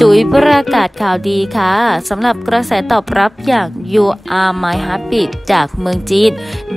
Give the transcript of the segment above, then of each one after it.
จุ๋ยประกาศข่าวดีค่ะสำหรับกระแสตอบรับอย่าง You Are My Heartbeat จากเมืองจีน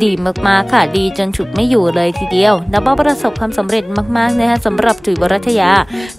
ดีมากๆค่ะดีจนฉุดไม่อยู่เลยทีเดียวนับว่าประสบความสำเร็จมากๆนะคะสำหรับจุ๋ยวรัตยา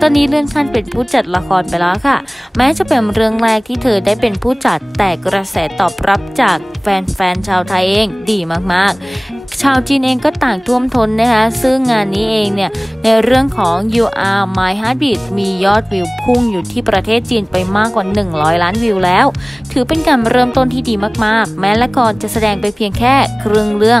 ตอนนี้เลื่อนขั้นเป็นผู้จัดละครไปแล้วค่ะ แม้จะเป็นเรื่องแรกที่เธอได้เป็นผู้จัดแต่กระแสตอบรับจากแฟนๆชาวไทยเองดีมากๆ ชาวจีนเองก็ต่างท่วมท้นนะคะ ซึ่งงานนี้เองเนี่ย ในเรื่องของ You Are My Heartbeat มียอดวิวพุ่งอยู่ที่ประเทศจีนไปมากกว่า 100 ล้านวิวแล้ว ถือเป็นการเริ่มต้นที่ดีมากๆ แม้ละครจะแสดงไปเพียงแค่ครึ่งเรื่อง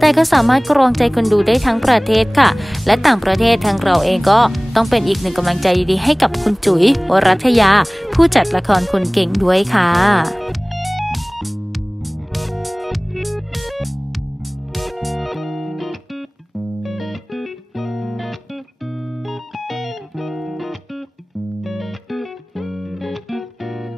แต่ก็สามารถกรองใจคนดูได้ทั้งประเทศค่ะ และต่างประเทศทางเราเองก็ต้องเป็นอีกหนึ่งกำลังใจดีๆให้กับคุณจุ๋ยวรัตยา ผู้จัดละครคนเก่งด้วยค่ะ